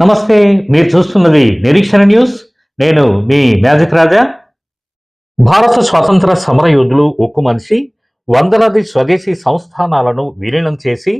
నమస్తే మీరు చూస్తున్నది నిరీక్షణ న్యూస్. నేను మీ మ్యాజిక్ రాజా. భారత స్వాతంత్ర సమర యోధులు ఉక్కు మనిషి వందలాది స్వదేశీ సంస్థానాలను విలీనం చేసి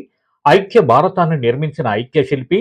ఐక్య భారతాన్ని నిర్మించిన ఐక్య శిల్పి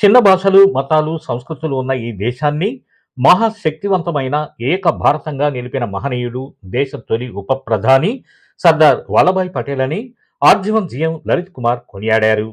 చిన్న భాషలు మతాలు సంస్కృతులు ఉన్న ఈ దేశాన్ని మహాశక్తివంతమైన ఏక భారతంగా నిలిపిన మహనీయుడు దేశ తొలి ఉప ప్రధాని సర్దార్ వల్లభాయ్ పటేల్ అని ఆర్జీవన్ జిఎం లలిత్ కుమార్ కొనియాడారు.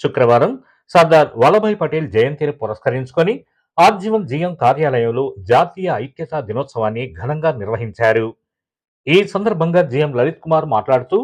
శుక్రవారం సర్దార్ వల్లభాయ్ పటేల్ జయంతిని పురస్కరించుకొని ఆర్జీవన్ జీఎం కార్యాలయంలో జాతీయ ఐక్యతా దినోత్సవాన్ని ఘనంగా నిర్వహించారు. ఈ సందర్భంగా జిఎం లలిత్ కుమార్ మాట్లాడుతూ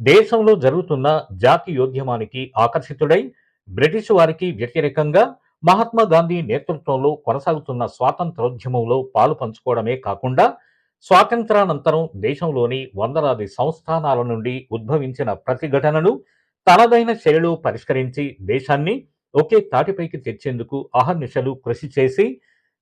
దేశంలో జరుగుతున్న జాతీయోద్యమానికి ఆకర్షితుడై బ్రిటిష్ వారికి వ్యతిరేకంగా మహాత్మా గాంధీ నేతృత్వంలో కొనసాగుతున్న స్వాతంత్రోద్యమంలో పాలు పంచుకోవడమే కాకుండా స్వాతంత్రానంతరం దేశంలోని వందలాది సంస్థానాల నుండి ఉద్భవించిన ప్రతిఘటనను తనదైన శైలిలో పరిష్కరించి దేశాన్ని ఒకే తాటిపైకి తెచ్చేందుకు అహర్నిశలు కృషి చేసి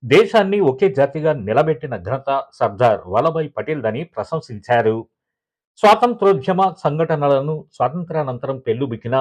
దేశాన్ని ఒకే జాతిగా నిలబెట్టిన ఘనత సర్దార్ వల్లభాయ్ పటేల్దని ప్రశంసించారు. స్వాతంత్రోద్యమ సంఘటనలను స్వాతంత్రానంతరం పెళ్ళుబికిన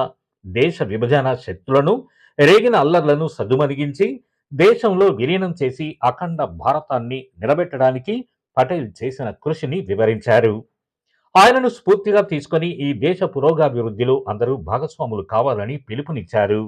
దేశ విభజన శక్తులను రేగిన అల్లర్లను సదుమరిగించి దేశంలో విలీనం చేసి అఖండ భారతాన్ని నిలబెట్టడానికి పటేల్ చేసిన కృషిని వివరించారు. ఆయనను స్ఫూర్తిగా తీసుకొని ఈ దేశ పురోగాభివృద్ధిలో అందరూ భాగస్వాములు కావాలని పిలుపునిచ్చారు.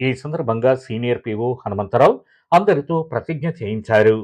ఈ సందర్భంగా సీనియర్ పిఓ హనుమంతరావు అందరితో ప్రతిజ్ఞ చేయించారు.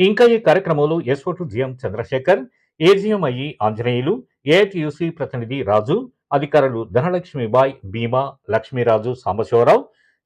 ఇంకా ఈ కార్యక్రమంలో SO two GM Chandrashekar AGM Anjaneyulu AITUC ప్రతినిధి రాజు అధికారులు ధనలక్ష్మిబాయ్ భీమా లక్ష్మీరాజు సాంబశివరావు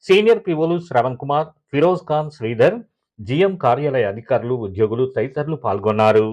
సీనియర్ పిఓలు శ్రవణ్ కుమార్ ఫిరోజ్ ఖాన్ శ్రీధర్ జిఎం కార్యాలయ అధికారులు ఉద్యోగులు తదితరులు పాల్గొన్నారు.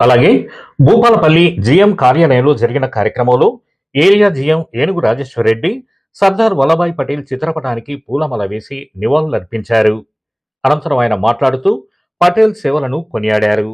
అలాగే భూపాలపల్లి జిఎం కార్యాలయంలో జరిగిన కార్యక్రమంలో ఏరియా జిఎం ఏనుగు రాజేశ్వర్ రెడ్డి సర్దార్ వల్లభాయ్ పటేల్ చిత్రపటానికి పూలమల వేసి నివాళులర్పించారు. అనంతరం ఆయన మాట్లాడుతూ పటేల్ సేవలను కొనియాడారు.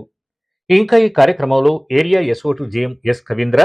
ఇంకా ఈ కార్యక్రమంలో area SO two GM S Kavindra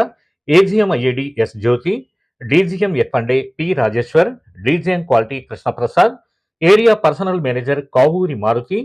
AGM IAD S Jyothi DGM ఎత్పండే P Rajeshwar DGM quality Krishnaprasad area personnel manager Kavuri Maruthi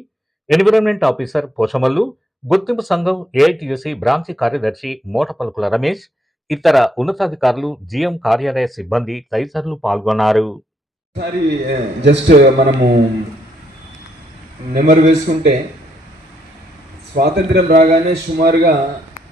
environment officer Pochamallu గుర్తింపు సంఘం ఏఐటియుసి బ్రాంచి కార్యదర్శి మోటపలుకుల రమేష్ ఇతర ఉన్నతాధికారులు జిఎం కార్యాలయ సిబ్బంది తదితరులు పాల్గొన్నారు. ఒకసారి జస్ట్ మనము నెమరు వేసుకుంటే స్వాతంత్ర్యం రాగానే సుమారుగా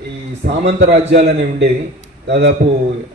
ఈ సామంత రాజ్యాలనే ఉండేవి. దాదాపు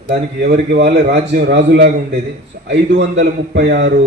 దానికి ఎవరికి వాళ్ళే రాజ్యం రాజులాగా ఉండేది. ఐదు వందల ముప్పై ఆరు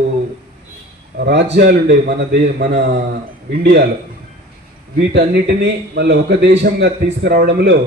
రాజ్యాలు ఉండేవి మన దే మన ఇండియాలో. వీటన్నిటినీ మళ్ళీ ఒక దేశంగా తీసుకురావడంలో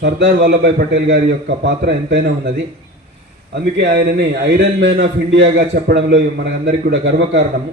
సర్దార్ వల్లభాయ్ పటేల్ గారి యొక్క పాత్ర ఎంతైనా ఉన్నది. అందుకే ఆయనని ఐరన్ మ్యాన్ ఆఫ్ ఇండియాగా చెప్పడంలో మనకందరికీ కూడా గర్వకారణము.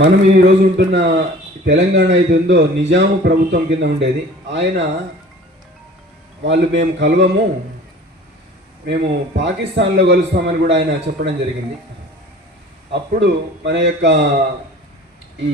మనం ఈరోజు ఉంటున్న తెలంగాణ అయితే ఉందో నిజాము ప్రభుత్వం కింద ఉండేది. ఆయన వాళ్ళు మేము కలవము మేము పాకిస్తాన్లో కలుస్తామని కూడా ఆయన చెప్పడం జరిగింది. అప్పుడు మన యొక్క ఈ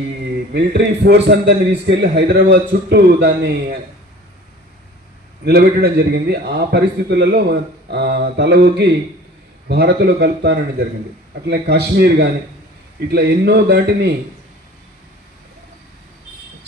మిలిటరీ ఫోర్స్ అంతా తీసుకెళ్ళి హైదరాబాద్ చుట్టూ దాన్ని నిలబెట్టడం జరిగింది. ఆ పరిస్థితులలో తల ఊగి భారత్లో కలుపుతానని జరిగింది. అట్లా కాశ్మీర్ కానీ ఇట్లా ఎన్నో దాటిని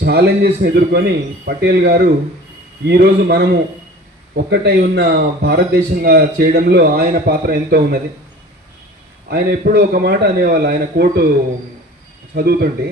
ఛాలెంజెస్ని ఎదుర్కొని పటేల్ గారు ఈరోజు మనము ఒక్కటై ఉన్న భారతదేశంగా చేయడంలో ఆయన పాత్ర ఎంతో ఉన్నది. ఆయన ఎప్పుడూ ఒక మాట అనేవాళ్ళు ఆయన కోటు చదువుతుంటే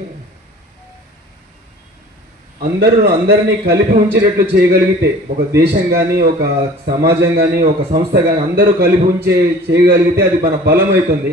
అందరూ అందరినీ కలిపి ఉంచేటట్లు చేయగలిగితే ఒక దేశం కానీ ఒక సమాజం కానీ ఒక సంస్థ కానీ అందరూ కలిపి ఉంచే చేయగలిగితే అది మన బలం అవుతుంది.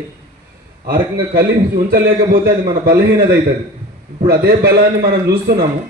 ఆ రకంగా కలిపి ఉంచలేకపోతే అది మన బలహీనత అవుతుంది ఇప్పుడు అదే బలాన్ని మనం చూస్తున్నాము.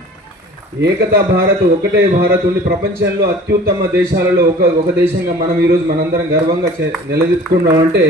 ఏకతా భారత్ ఒకటే భారత్ ఉండి ప్రపంచంలో అత్యుత్తమ దేశాలలో ఒక ఒక దేశంగా మనం ఈరోజు మనందరం గర్వంగా చే- నిలదెత్తుకున్నామంటే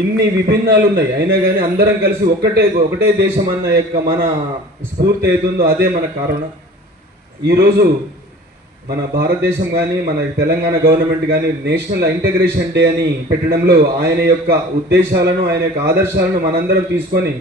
ఇన్ని విభిన్నాలు ఉన్నాయి అయినా కానీ అందరం కలిసి ఒకటే ఒకటే దేశం అన్న యొక్క మన స్ఫూర్తి అవుతుందో అదే మన కారణం. ఈరోజు మన భారతదేశం కానీ మన తెలంగాణ గవర్నమెంట్ కానీ నేషనల్ ఇంటగ్రేషన్ డే అని పెట్టడంలో ఆయన యొక్క ఉద్దేశాలను ఆయన యొక్క ఆదర్శాలను మనందరం తీసుకొని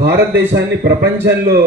భారతదేశాన్ని ప్రపంచంలో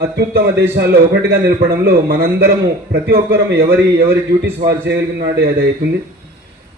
అత్యుత్తమ దేశాల్లో ఒకటిగా నిలపడంలో మనందరము ప్రతి ఒక్కరము ఎవరి ఎవరి డ్యూటీస్ వారు చేయగలిగినాడే అది అవుతుంది.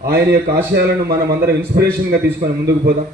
ఆయన యొక్క ఆశయాలను మనం అందరం ఇన్స్పిరేషన్గా తీసుకొని ముందుకు పోదాం.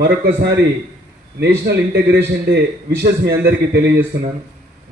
మరొకసారి నేషనల్ ఇంటగ్రేషన్ డే విషెస్ మీ అందరికీ తెలియజేస్తున్నాను.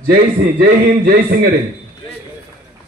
జై సి జై హింద్ జై సింగరేణి.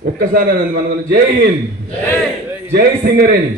ఒక్కసారి అనండి మనం జై హింద్. జై సింగరేణి.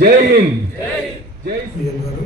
జై హింద్. జై సింగ్ గారు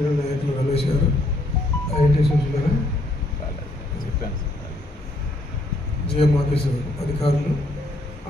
యూనియన్ నాయకులు రమేష్ గారు ఐఐటి సూచన జిఎం ఆఫీసు అధికారులు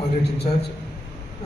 ఆడిట్ ఇన్ఛార్జ్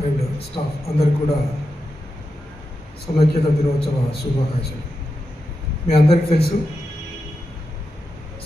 అండ్ స్టాఫ్ అందరికి కూడా సమైక్యత దినోత్సవ శుభాకాంక్షలు. మీ అందరికీ తెలుసు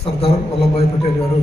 సర్దార్ వల్లభాయ్ పటేల్ గారు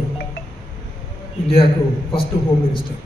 ఇండియాకు ఫస్ట్ హోమ్ మినిస్టర్.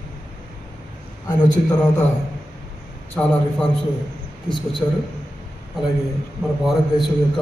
ఆయన వచ్చిన తర్వాత చాలా రిఫార్మ్స్ తీసుకొచ్చారు. అలాగే మన భారతదేశం యొక్క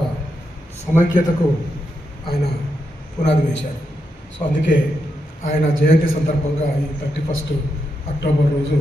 సమైక్యతకు ఆయన పునాది వేశారు. సో అందుకే ఆయన జయంతి సందర్భంగా ఈ థర్టీ ఫస్ట్ అక్టోబర్ రోజు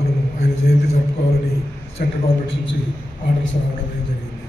మనము ఆయన జయంతి జరుపుకోవాలని సెంట్రల్ గవర్నమెంట్ నుంచి ఆర్డర్స్ రావడం జరిగింది.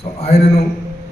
సో ఆయనను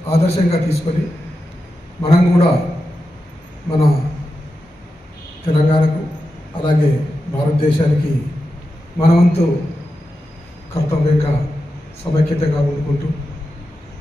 ఆదర్శంగా తీసుకొని మనం కూడా మన తెలంగాణకు అలాగే భారతదేశానికి మనవంతు కర్తవ్యంగా సమైక్యతగా ఉండుకుంటూ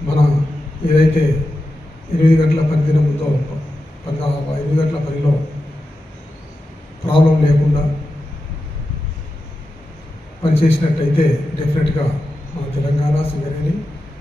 మన ఏదైతే ఎనిమిది గంటల పనిదినం ఉందో పని ఎనిమిది గంటల పనిలో ప్రాబ్లం లేకుండా పనిచేసినట్టయితే డెఫినెట్గా మన తెలంగాణ సింగరేణి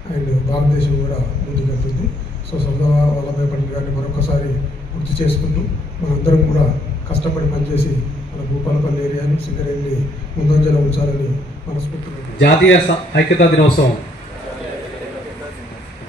అండ్ భారతదేశం కూడా ముందుకెళ్తుంది సో సర్దార్ వల్లభాయ్ పటేల్ గారిని మరొకసారి గుర్తు చేసుకుంటూ మనందరం కూడా కష్టపడి పనిచేసి మన భూపాలపల్లి ఏరియాను సింగరేణిని ముందంజలో ఉంచాలని మనస్ఫూర్తిగా జాతీయ స- ఐక్యతా దినోత్సవం.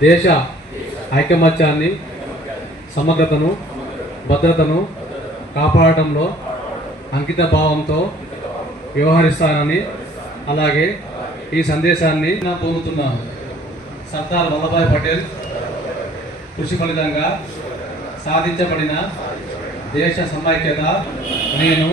దేశ ఐకమత్యాన్ని సమగ్రతను భద్రతను కాపాడటంలో అంకిత భావంతో వ్యవహరిస్తానని అలాగే ఈ సందేశాన్ని నా పొందుతున్నాను సర్దార్ వల్లభాయ్ పటేల్ కృషి ఫలితంగా సాధించబడిన దేశ సమైక్యత నేను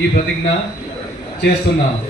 ఈ ప్రతిజ్ఞ చేస్తున్నాను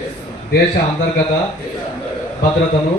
దేశ అంతర్గత భద్రతను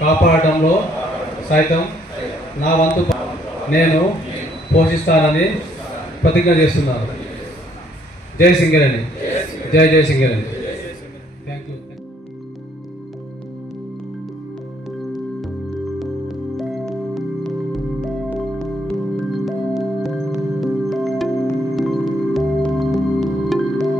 కాపాడటంలో సైతం నా వంతు నేను పోషిస్తానని ప్రతిజ్ఞ చేస్తున్నాను జై సింగరేణి. జై జై సింగరేణి